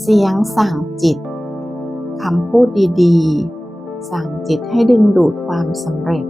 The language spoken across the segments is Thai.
เสียงสั่งจิตคำพูดดีๆ สั่งจิตให้ดึงดูดความสำเร็จ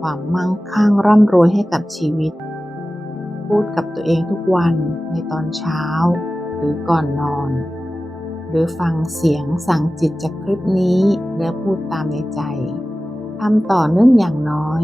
ความมั่งคั่งร่ำรวยให้กับชีวิต พูดกับตัวเองทุกวันในตอนเช้า หรือก่อนนอน หรือฟังเสียงสั่งจิตจากคลิปนี้แล้วพูดตามในใจทำต่อเนื่องอย่างน้อย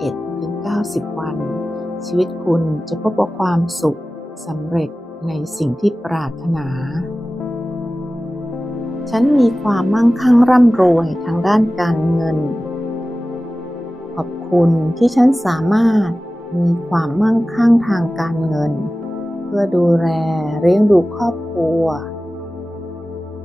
21-90 วัน ชีวิตคุณจะพบกับความสุขสำเร็จ ในสิ่งที่ปรารถนา ฉันมีความมั่งคั่งร่ำรวยทางด้านการเงิน ขอบคุณที่ฉันสามารถมีความมั่งคั่งทางการเงิน เพื่อดูแลเลี้ยงดูครอบครัว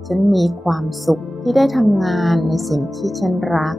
ฉันมีความสุขที่ได้ทำงานในสิ่งที่ฉันรัก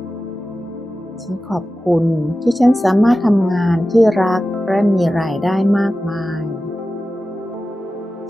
ฉันขอบคุณที่ฉันสามารถทำงานที่รักและมีรายได้มากมาย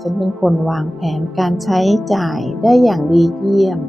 ฉันเป็นคนวางแผนการใช้จ่ายได้อย่างดีเยี่ยม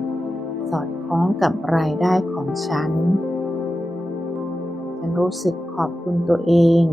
สอดคล้องกับรายได้ของฉัน ฉันรู้สึกขอบคุณตัวเอง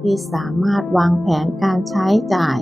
ที่สามารถวางแผนการใช้จ่าย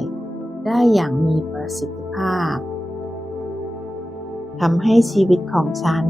ได้อย่างมีประสิทธิภาพทำให้ชีวิตของฉัน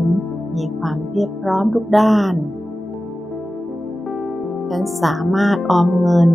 มีความเพียบพร้อมทุกด้าน ฉันสามารถออมเงิน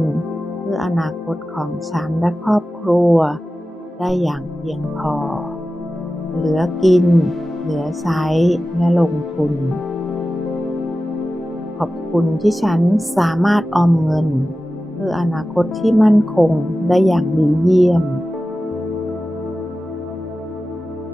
พื่ออนาคตของฉันและครอบครัว ได้อย่างเพียงพอ เหลือกิน เหลือใช้และลงทุน ขอบคุณที่ฉันสามารถออมเงิน เพื่ออนาคตที่มั่นคงได้อย่างดีเยี่ยม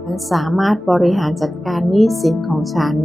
ฉันสามารถบริหารจัดการหนี้สินของฉัน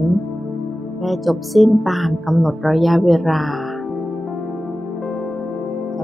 ได้จบสิ้นตามกำหนดระยะเวลา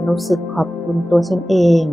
รู้สึกขอบคุณตัวฉันเอง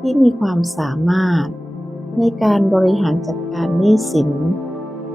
ที่มีความสามารถ ในการบริหารจัดการหนี้สิน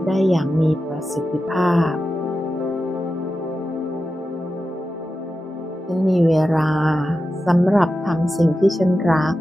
ได้อย่างมีประสิทธิภาพ ฉันมีเวลาสำหรับทำสิ่งที่ฉันรัก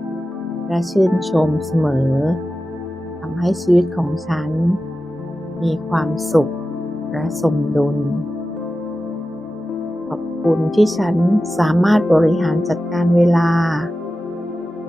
และชื่นชมเสมอทำให้ชีวิตของฉัน มีความสุขและสมดุล บคุณที่ฉันสามารถบริหารจัดการเวลา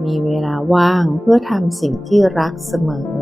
มีเวลาว่างเพื่อทำสิ่งที่รักเสมอ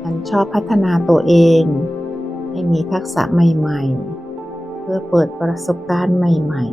ฉันชอบพัฒนาตัวเอง ให้มีทักษะใหม่ๆ เพื่อเปิดประสบการณ์ใหม่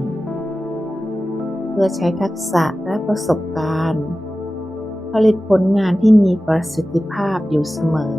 ๆ เพื่อใช้ทักษะและประสบการณ์ ผลิตผลงานที่มีประสิทธิภาพอยู่เสมอ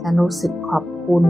ฉันรู้สึกขอบ คุณ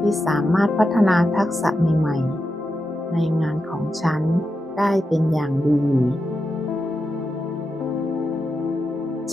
ที่สามารถพัฒนาทักษะใหม่ๆ ในงานของฉันได้เป็นอย่างดี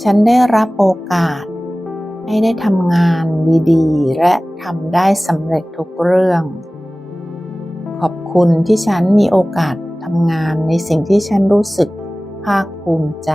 ฉันได้รับโอกาส ให้ได้ทำงานดีๆ และทำได้สำเร็จทุกเรื่อง ขอบคุณที่ฉันมีโอกาสทำงานในสิ่งที่ฉันรู้สึกภาคภูมิใจ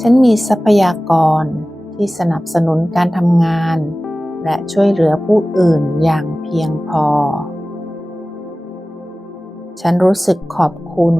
ฉันมีทรัพยากร ที่สนับสนุนการทำงาน และช่วยเหลือผู้อื่นอย่างเพียงพอ ฉันรู้สึกขอบคุณ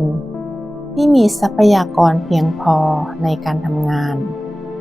ที่มีทรัพยากรเพียงพอในการทำงาน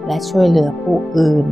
และช่วยเหลือผู้อื่น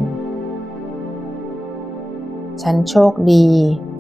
ฉันโชคดี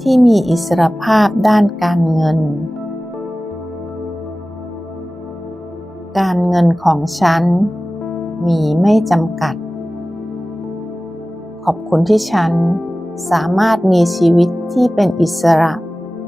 ที่มีอิสรภาพด้านการเงิน การเงินของฉันมีไม่จำกัด ขอบคุณที่ฉันสามารถมีชีวิตที่เป็นอิสระ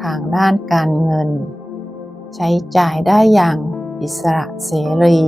ทางด้านการเงิน ใช้จ่ายได้อย่างอิสระเสรี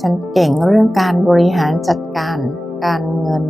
ฉันเก่งเรื่องการบริหารจัดการการเงิน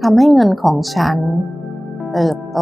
ทำให้เงินของฉัน เติบโต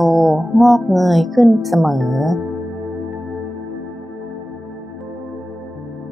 งอกเงยขึ้นเสมอ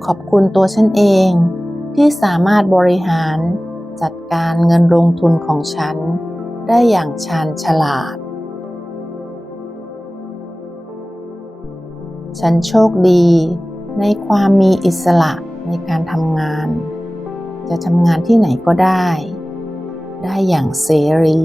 ขอบคุณตัวฉันเองที่สามารถบริหาร จัดการเงินลงทุนของฉัน ได้อย่างชาญฉลาด ฉันโชคดีในความมีอิสระในการทำงาน จะทำงานที่ไหนก็ได้ ได้อย่างเสรี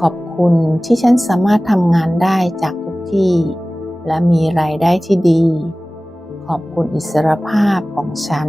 ขอบคุณที่ฉันสามารถทำงานได้จากทุกที่ และมีรายได้ที่ดี ขอบคุณอิสรภาพของฉัน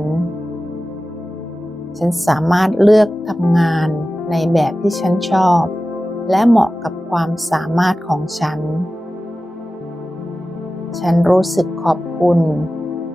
ฉันสามารถเลือกทำงานในแบบที่ฉันชอบ และเหมาะกับความสามารถของฉัน ฉันรู้สึกขอบคุณ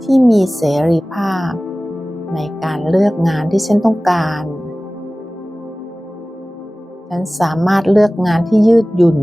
ที่มีเสรีภาพ ในการเลือกงานที่ฉันต้องการ ฉันสามารถเลือกงานที่ยืดหยุ่น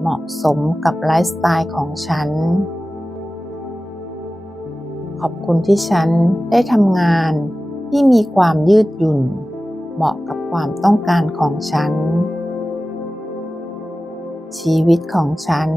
เหมาะสมกับไลฟ์สไตล์ของฉัน ขอบคุณที่ฉันได้ทำงาน ที่มีความยืดหยุ่น เหมาะกับความต้องการของฉัน ชีวิตของฉัน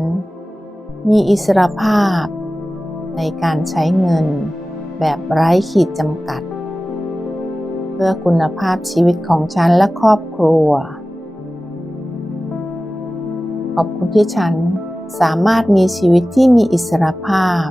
มีอิสรภาพ ในการใช้เงินแบบไร้ขีดจำกัด เพื่อคุณภาพชีวิตของฉันและครอบครัว ขอบคุณที่ฉันสามารถมีชีวิตที่มีอิสรภาพ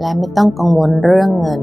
และไม่ต้องกังวลเรื่องเงิน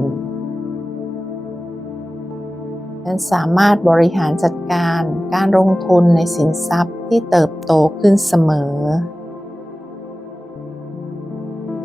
ฉันสามารถบริหารจัดการการลงทุนในสินทรัพย์ที่เติบโตขึ้นเสมอ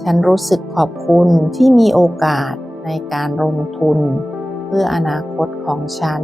ฉันรู้สึกขอบคุณที่มีโอกาสในการลงทุนเพื่ออนาคตของฉัน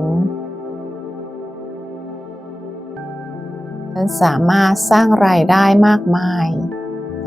ฉันสามารถสร้างรายได้มากมาย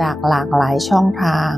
จากหลากหลายช่องทาง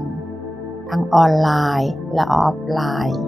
ทั้งออนไลน์และออฟไลน์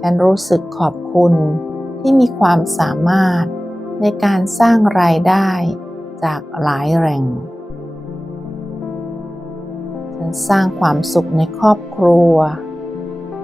ฉันรู้สึกขอบคุณที่มีความสามารถในการสร้างรายได้จากหลายแหล่ง ฉันสร้างความสุขในครอบครัว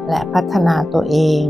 และพัฒนาตัวเอง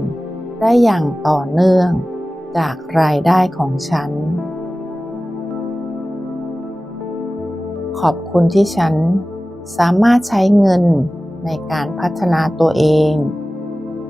ได้อย่างต่อเนื่องจากรายได้ของฉัน ขอบคุณที่ฉันสามารถใช้เงินในการพัฒนาตัวเอง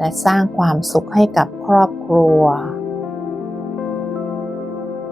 และสร้างความสุขให้กับครอบครัว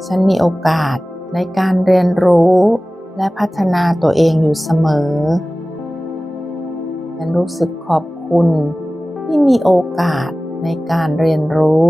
ฉันมีโอกาสในการเรียนรู้และพัฒนาตัวเองอยู่เสมอ ฉันรู้สึกขอบคุณที่มีโอกาสในการเรียนรู้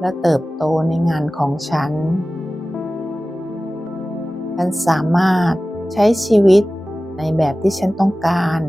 และเติบโตในงานของฉัน ฉันสามารถใช้ชีวิตในแบบที่ฉันต้องการ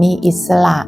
มีอิสระ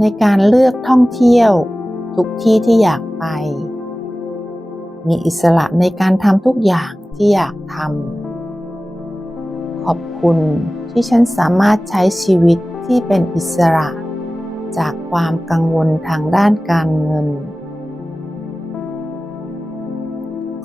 ในการเลือกท่องเที่ยว ทุกที่ที่อยากไป มีอิสระในการทำทุกอย่างที่อยากทำขอบคุณที่ฉันสามารถใช้ชีวิตที่เป็นอิสระ จากความกังวลทางด้านการเงิน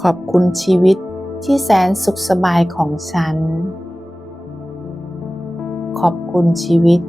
ขอบคุณชีวิตที่แสนสุขสบายของฉัน ขอบคุณชีวิต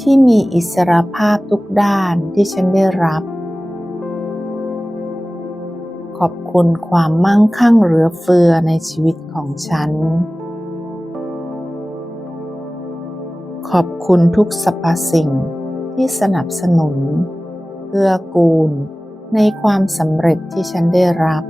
ที่มีอิสรภาพทุกด้านที่ฉันได้รับ ขอบคุณความมั่งคั่งเหลือเฟือในชีวิตของฉัน ขอบคุณทุกสรรพสิ่งที่สนับสนุนเกื้อกูลในความสำเร็จที่ฉันได้รับ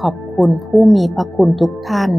ขอบคุณผู้มีพระคุณทุกท่าน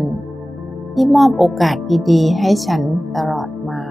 ที่มอบโอกาสดีๆ ให้ฉันตลอดมา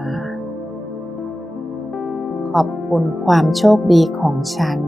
ขอบคุณความโชคดีของฉัน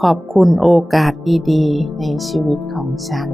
ขอบคุณโอกาสดีๆ ในชีวิตของฉัน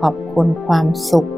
ขอบคุณความสุข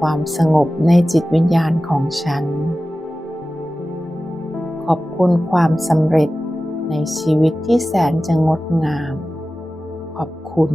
ความสงบในจิตวิญญาณของฉัน ขอบคุณความสำเร็จในชีวิตที่แสนจะงดงาม ขอบคุณ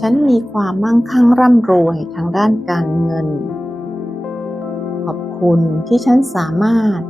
ฉันมีความมั่งคั่งร่ำรวยทางด้านการเงิน ขอบคุณที่ฉันสามารถ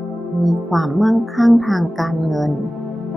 มีความมั่งคั่งทางการเงิน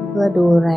เพื่อดูแล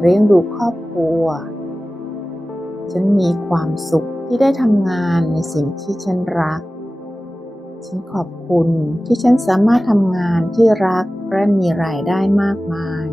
เลี้ยงดูครอบครัว ฉันมีความสุขที่ได้ทำงานในสิ่งที่ฉันรัก ฉันขอบคุณที่ฉันสามารถทำงานที่รักและมีรายได้มากมาย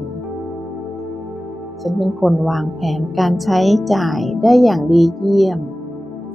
ฉันเป็นคนวางแผนการใช้จ่ายได้อย่างดีเยี่ยม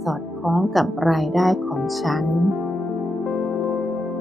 สอดคล้องกับรายได้ของฉัน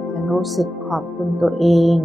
ฉันรู้สึกขอบคุณตัวเอง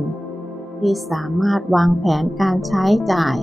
ที่สามารถวางแผนการใช้จ่าย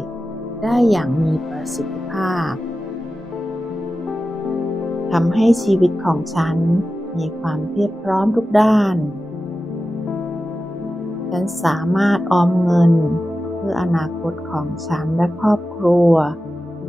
ได้อย่างมีประสิทธิภาพทำให้ชีวิตของฉันมีความเพียบพร้อมทุกด้าน ฉันสามารถออมเงิน พื่ออนาคตของฉันและครอบครัว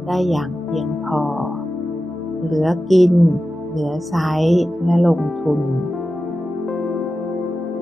ได้อย่างเพียงพอ เหลือกิน เหลือใช้และลงทุน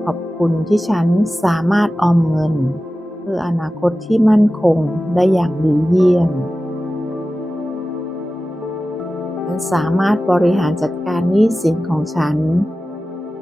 ขอบคุณที่ฉันสามารถออมเงิน เพื่ออนาคตที่มั่นคงได้อย่างดีเยี่ยมฉันสามารถบริหารจัดการหนี้สินของฉัน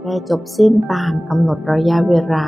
ได้จบสิ้นตามกำหนดระยะเวลา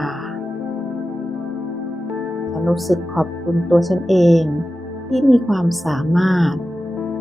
รู้สึกขอบคุณตัวฉันเอง ที่มีความสามารถ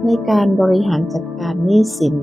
ในการบริหารจัดการหนี้สิน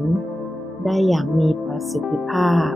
ได้อย่างมีประสิทธิภาพ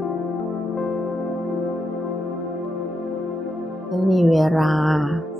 ฉันมีเวลา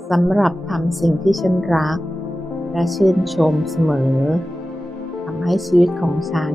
สำหรับทำสิ่งที่ฉันรัก และชื่นชมเสมอทำให้ชีวิตของฉัน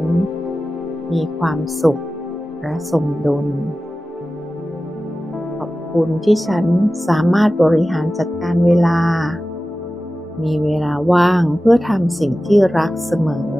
มีความสุขและสมดุล บคุณที่ฉันสามารถบริหารจัดการเวลา มีเวลาว่างเพื่อทำสิ่งที่รักเสมอ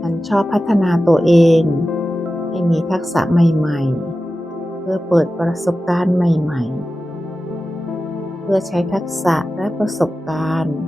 ฉันชอบพัฒนาตัวเอง ให้มีทักษะใหม่ๆ เพื่อเปิดประสบการณ์ใหม่ๆ เพื่อใช้ทักษะและประสบการณ์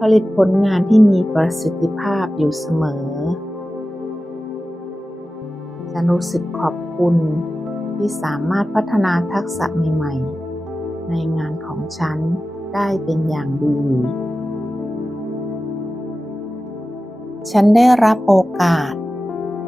ผลิตผลงานที่มีประสิทธิภาพอยู่เสมอฉันรู้สึกขอบ คุณที่สามารถพัฒนาทักษะใหม่ๆ ในงานของฉันได้เป็นอย่างดี ฉันได้รับโอกาส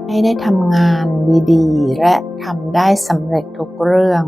ให้ได้ทำงานดีๆ และทำได้สำเร็จทุกเรื่อง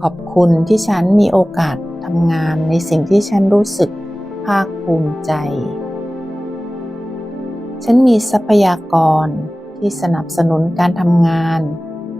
ขอบคุณที่ฉันมีโอกาสทำงานในสิ่งที่ฉันรู้สึกภาคภูมิใจ ฉันมีทรัพยากร ที่สนับสนุนการทำงาน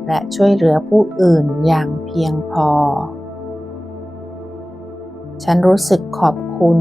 และช่วยเหลือผู้อื่นอย่างเพียงพอ ฉันรู้สึกขอบคุณ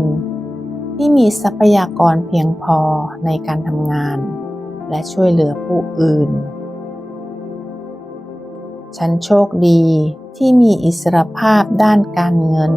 ที่มีทรัพยากรเพียงพอในการทำงาน และช่วยเหลือผู้อื่น ฉันโชคดีที่มีอิสรภาพด้านการเงิน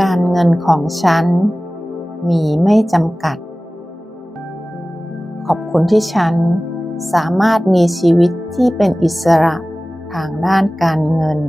การเงินของฉันมีไม่จำกัด ขอบคุณที่ฉันสามารถมีชีวิตที่เป็นอิสระทางด้านการเงิน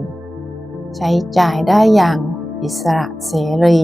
ใช้จ่ายได้อย่างอิสระเสรี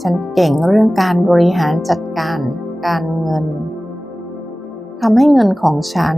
ฉันเก่งเรื่องการบริหารจัดการการเงินทำให้เงินของฉัน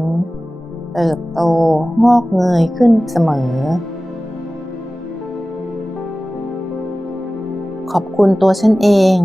เติบโตงอกเงยขึ้นเสมอ ขอบคุณตัวฉันเอง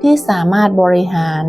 ที่สามารถบริหาร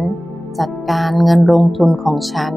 จัดการเงินลงทุนของฉัน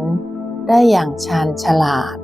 ได้อย่างชาญฉลาด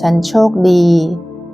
ฉันโชคดี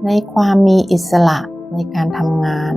ในความมีอิสระในการทำงาน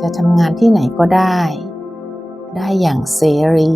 จะทำงานที่ไหนก็ได้ ได้อย่างเสรี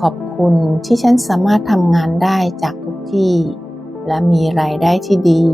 ขอบคุณที่ฉันสามารถทำงานได้จากทุกที่ และมีรายได้ที่ดี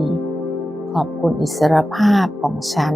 ขอบคุณอิสรภาพของฉัน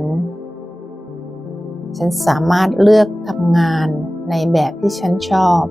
ฉันสามารถเลือกทำงานในแบบที่ฉันชอบ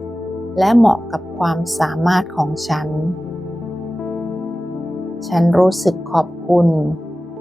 และเหมาะกับความสามารถของฉัน ฉันรู้สึกขอบคุณ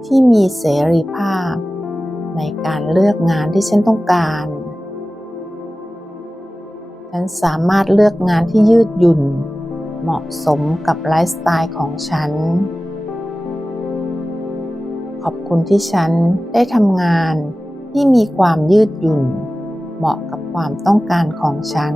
ที่มีเสรีภาพ ในการเลือกงานที่ฉันต้องการ ฉันสามารถเลือกงานที่ยืดหยุ่น เหมาะสมกับไลฟ์สไตล์ของฉัน ขอบคุณที่ฉันได้ทำงาน ที่มีความยืดหยุ่น เหมาะกับความต้องการของฉัน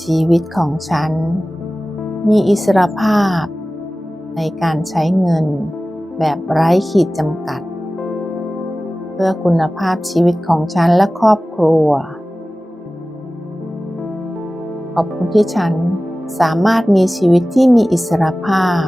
ชีวิตของฉัน มีอิสรภาพ ในการใช้เงินแบบไร้ขีดจำกัด เพื่อคุณภาพชีวิตของฉันและครอบครัว ขอบคุณที่ฉันสามารถมีชีวิตที่มีอิสรภาพ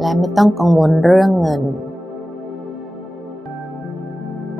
และไม่ต้องกังวลเรื่องเงิน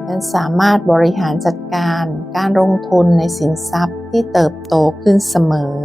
ฉันสามารถบริหารจัดการการลงทุนในสินทรัพย์ที่เติบโตขึ้นเสมอ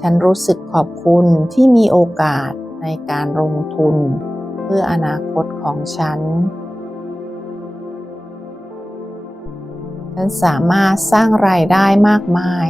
ฉันรู้สึกขอบคุณที่มีโอกาสในการลงทุน เพื่ออนาคตของฉัน ฉันสามารถสร้างรายได้มากมาย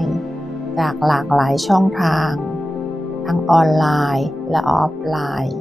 จากหลากหลายช่องทาง ทั้งออนไลน์และออฟไลน์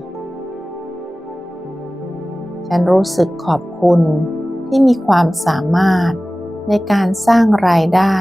ฉันรู้สึกขอบคุณที่มีความสามารถในการสร้างรายได้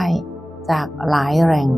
จากหลายแหล่ง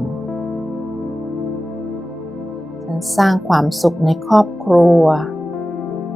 ฉันสร้างความสุขในครอบครัว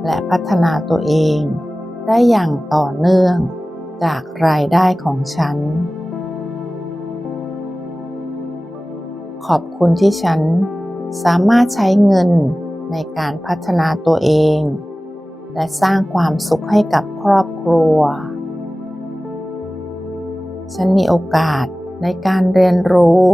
และพัฒนาตัวเองได้อย่างต่อเนื่องจากรายได้ของฉัน ขอบคุณที่ฉันสามารถใช้เงินในการพัฒนาตัวเอง และสร้างความสุขให้กับครอบครัว ฉันมีโอกาสในการเรียนรู้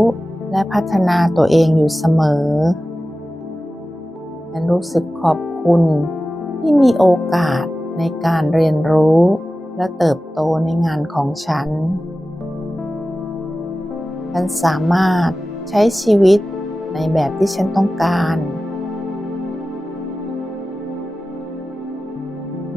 และพัฒนาตัวเองอยู่เสมอ ฉันรู้สึกขอบคุณที่มีโอกาสในการเรียนรู้และเติบโตในงานของฉัน ฉันสามารถใช้ชีวิตในแบบที่ฉันต้องการ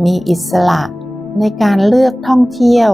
มีอิสระในการเลือกท่องเที่ยว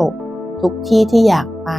ทุกที่ที่อยากไป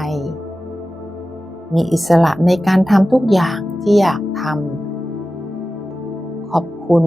มีอิสระในการทำทุกอย่างที่อยากทำขอบคุณ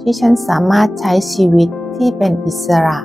ที่ฉันสามารถใช้ชีวิตที่เป็นอิสระ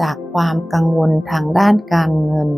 จากความกังวลทางด้านการเงิน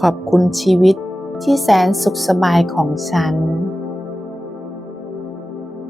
ขอบคุณชีวิตที่แสนสุขสบายของฉัน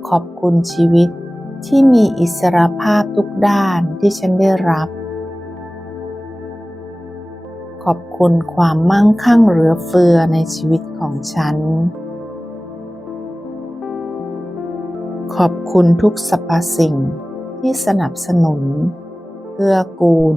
ขอบคุณชีวิตที่มีอิสรภาพทุกด้านที่ฉันได้รับ ขอบคุณความมั่งคั่งเหลือเฟือในชีวิตของฉัน ขอบคุณทุกสรรพสิ่งที่สนับสนุนเพื่อกูล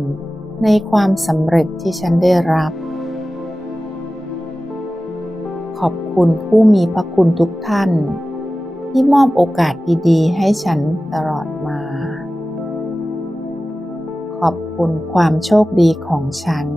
ในความสำเร็จที่ฉันได้รับ ขอบคุณผู้มีพระคุณทุกท่าน ที่มอบโอกาสดีๆ ให้ฉันตลอดมา ขอบคุณความโชคดีของฉัน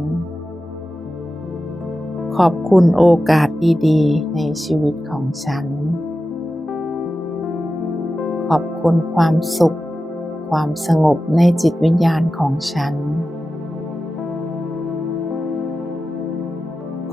ขอบคุณโอกาสดีๆ ในชีวิตของฉัน ขอบคุณความสุข ความสงบในจิตวิญญาณของฉัน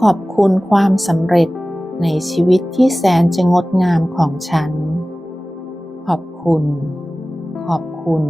ขอบคุณความสำเร็จในชีวิตที่แสนจะงดงามของฉัน คุณ ขอบคุณ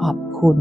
ขอบคุณ